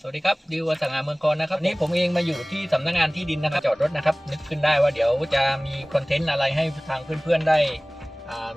สวัสดีครับดิวอสังหาเมืองกรนะครับวันนี้ผมเองมาอยู่ที่สำนักงานที่ดินนะครับจอดรถนะครับ นึกขึ้นได้ว่าเดี๋ยวจะมีคอนเทนต์อะไรให้ทางเพื่อนๆได้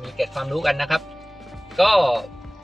มีเก็บความรู้กันนะครับ ก็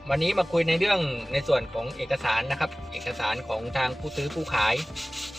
วันนี้มาคุยในเรื่องในส่วนของเอกสารนะครับ เอกสารของทางผู้ซื้อผู้ขาย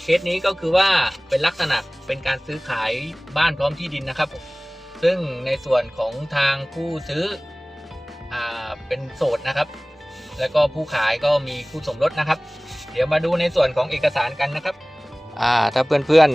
เคสนี้ก็คือว่าเป็นลักษณะเป็นการซื้อขายบ้านพร้อมที่ดินนะครับ ซึ่งในส่วนของทางผู้ซื้ออเป็นโสดนะครับ แล้วก็ผู้ขายก็มีคู่สมรสนะครับ ดี๋ยวมาดูในส่วนของเอกสารกันนะครับ อ่า ถ้าเพื่อน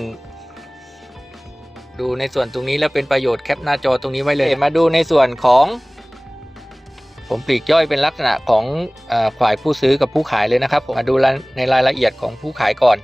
ๆ ดูในส่วนตรงนี้แล้วเป็นประโยชน์แคปหน้าจอตรงนี้ไว้เลย มาดูในส่วนของผมปลีกย่อยเป็นลักษณะของเออฝ่ายผู้ซื้อกับผู้ขายเลยนะครับผมมาดูในรายละเอียดของผู้ขายก่อน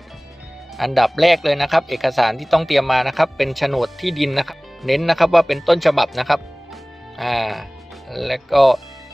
อันดับแรกเลยนะครับ เอกสารที่ต้องเตรียมมานะครับ เป็นโฉนดที่ดินนะครับ เน้นนะครับว่าเป็นต้นฉบับนะครับ อ่า แล้วก็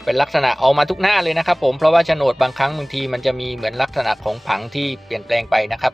เป็นลักษณะเอามาทุกหน้าเลยนะครับผมเพราะว่าโฉนดบางครั้งบางทีมันจะมีเหมือนลักษณะของผังที่เปลี่ยนแปลงไปนะครับ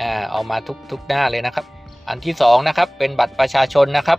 อ่าเอามาทุกทุกหน้าเลยนะครับ อันที่สองนะครับเป็นบัตรประชาชนนะครับ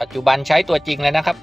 ปัจจุบันใช้ตัวจริงเลยนะครับ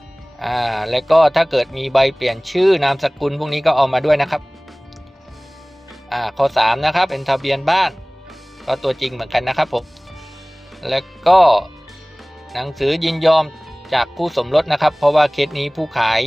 อ่าแล้วก็ถ้าเกิดมีใบเปลี่ยนชื่อนามสกุลพวกนี้ก็เอามาด้วยนะครับอ่าข้อสามนะครับเป็นทะเบียนบ้าน ก็ตัวจริงเหมือนกันนะครับผมแล้วก็หนังสือยินยอมจากคู่สมรสนะครับ เพราะว่าเคสนี้ผู้ขาย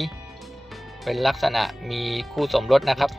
เป็นลักษณะมีคู่สมรสนะครับ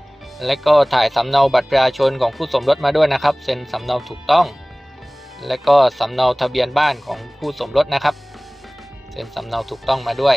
และก็ถ่ายสำเนาบัตรประชาชนของคู่สมรสมาด้วยนะครับ เซ็นสำเนาถูกต้อง และก็สำเนาทะเบียนบ้านของคู่สมรสนะครับ เซ็นสำเนาถูกต้องมาด้วย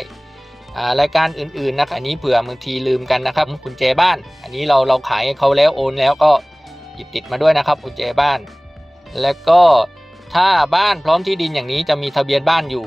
รายการอื่นๆนะครับอันนี้เผื่อบางทีลืมกันนะครับกุญแจบ้าน อันนี้เราเราขายเขาแล้วโอนแล้วก็หยิบติดมาด้วยนะครับกุญแจบ้าน และก็ถ้าบ้านพร้อมที่ดินอย่างนี้จะมีทะเบียนบ้านอยู่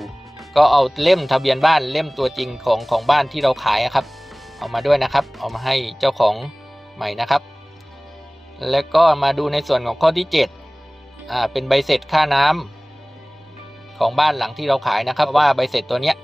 ก็เอาเล่มทะเบียนบ้านเล่มตัวจริงของของบ้านที่เราขายครับ อามาด้วยนะครับ เอามาให้เจ้าของใหม่นะครับ แล้วก็มาดูในส่วนของข้อที่7อ่าเป็นใบเสร็จค่าน้ำของบ้านหลังที่เราขายนะครับ ว่าใบเสร็จตัวเนี้ย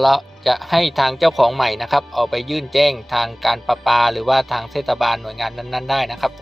เราจะให้ทางเจ้าของใหม่นะครับ เอาไปยื่นแจ้งทางการประปา หรือว่าทางเทศบาลหน่วยงานนั้น ๆ ได้นะครับ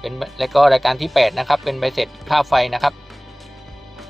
เป็นแล้วก็รายการที่ 8 นะครับ เป็นใบเสร็จค่าไฟนะครับ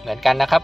เหมือนกันนะครับ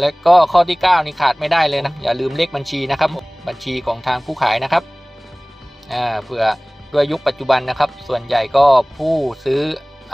แล้วก็ข้อที่ 9 นี่ขาดไม่ได้เลยนะ อย่าลืมเลขบัญชีนะครับ บัญชีของทางผู้ขายนะครับเผื่อด้วยยุคปัจจุบันนะครับ ส่วนใหญ่ก็ผู้ซื้อ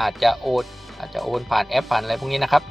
อาจจะโอนอาจจะโอนผ่านแอปผ่านอะไรพวกนี้นะครับ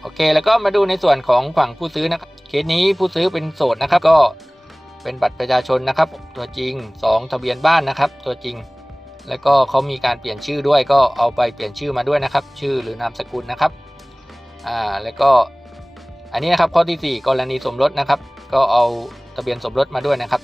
โอเคแล้วก็มาดูในส่วนของฝั่งผู้ซื้อนะครับเคสนี้ผู้ซื้อเป็นโสดนะครับก็เป็นบัตรประชาชนนะครับ ตัวจริง 2 ทะเบียนบ้านนะครับ ตัวจริง แล้วก็เขามีการเปลี่ยนชื่อด้วยก็เอาไปเปลี่ยนชื่อมาด้วยนะครับ ชื่อหรือนามสกุลนะครับอ่าแล้วก็ อันนี้นะครับข้อที่ 4 กรณีสมรสนะครับ ก็เอาทะเบียนสมรสมาด้วยนะครับ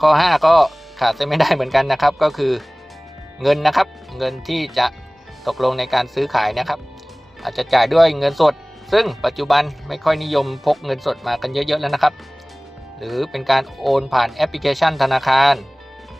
ข้อ 5 ก็ขาดเส้นไม่ได้เหมือนกันนะครับ ก็คือเงินนะครับ เงินที่จะตกลงในการซื้อขายนะครับ อาจจะจ่ายด้วยเงินสด ซึ่งปัจจุบันไม่ค่อยนิยมพกเงินสดมากันเยอะๆแล้วนะครับ หรือเป็นการโอนผ่านแอปพลิเคชันธนาคาร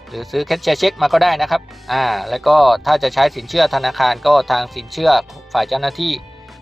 หรือซื้อแคชเชียร์เช็คมาก็ได้นะครับอ่าแล้วก็ถ้าจะใช้สินเชื่อธนาคารก็ทางสินเชื่อฝ่ายเจ้าหน้าที่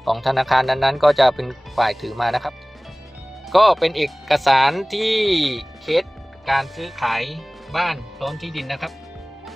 ของธนาคารนั้นๆ ก็จะเป็นฝ่ายถือมานะครับ ก็เป็นเอกสารที่เคสการซื้อขายบ้านพร้อมที่ดินนะครับ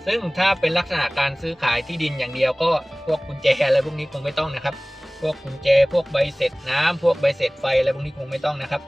ซึ่งถ้าเป็นลักษณะการซื้อขายที่ดินอย่างเดียวก็พวกกุญแจอะไรพวกนี้คงไม่ต้องนะครับ พวกกุญแจพวกใบเสร็จน้ำพวกใบเสร็จไฟอะไรพวกนี้คงไม่ต้องนะครับ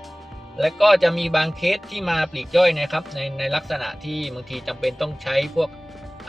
แล้วก็จะมีบางเคสที่มาปลีกย่อยนะครับ ในในลักษณะที่บางทีจำเป็นต้องใช้พวก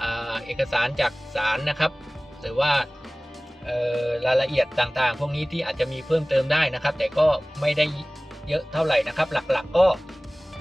อเอกสารจากศาลนะครับ หรือว่า รายละเอียดต่างๆ พวกนี้ที่อาจจะมีเพิ่มเติมได้นะครับ แต่ก็ไม่ได้เยอะเท่าไหร่นะครับ หลักๆก็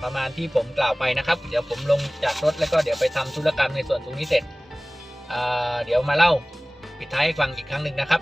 ประมาณที่ผมกล่าวไปนะครับ เดี๋ยวผมลงจากรถแล้วก็เดี๋ยวไปทำธุรกรรมในส่วนตรงนี้เสร็จเดี๋ยวมาเล่าปิดท้ายให้ฟังอีกครั้งหนึ่งนะครับ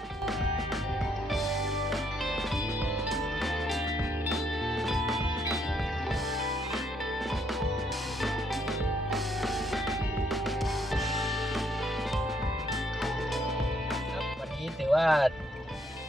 ว่า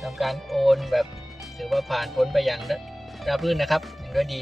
ทำการโอนแบบถือว่าผ่านพ้นไปอย่างราบรื่นนะครับ อย่างด้วยดี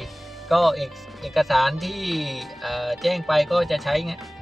ก็เอกเอกสารที่แจ้งไปก็จะใช้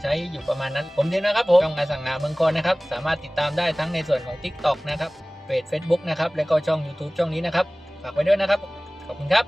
ใช้อยู่ประมาณนั้น ผมเดียวนะครับผมช่องอสั่งงานเมืองคอนนะครับ สามารถติดตามได้ทั้งในส่วนของ TikTok นะครับเพจ Facebook นะครับ และก็ช่อง YouTube ช่องนี้นะครับ ฝากไว้ด้วยนะครับ ขอบคุณครับ